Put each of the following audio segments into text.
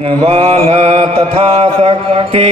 बाल तथा शक्ति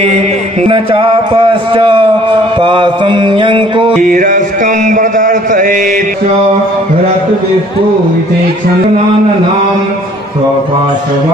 न चापश्च पाशं यङ्कुरस्कं प्रदर्शयेत् रत्विष्टु इति क्षणाननाम् स्वपाशवामहस्तेन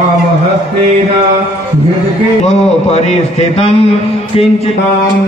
हृदके परिस्थितं किञ्चिताम्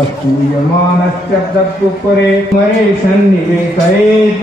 अस्तूयमानश्च दत्तुपरे मरे सन्निवेशयेत्।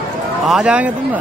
तो आ जाएँगे तुम ना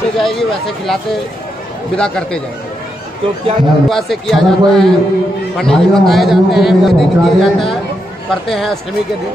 खिलाते जाएगी वैसे खिलाते विदा करते जाएँगे? तो क्या बात से किया जाता है पंडित जी बताए जाते हैं दिन किया जाता है करते हैं अष्टमी के दिन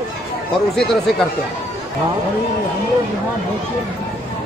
और उसी तरह से करते हैं। हम लोग यहाँ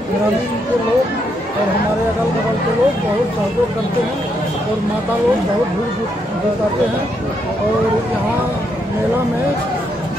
ग्रामीण के लोग और हमारे अगल बगल के लोग बहुत सहयोग करते हैं। और माता लोग बहुत भीड़ जुटाते हैं। और यहाँ मेला में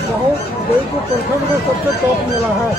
बहुत देश के प्रखंड में सबसे टॉप मेला है।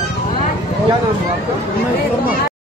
क्या नाम है आपका? मैं शर्मा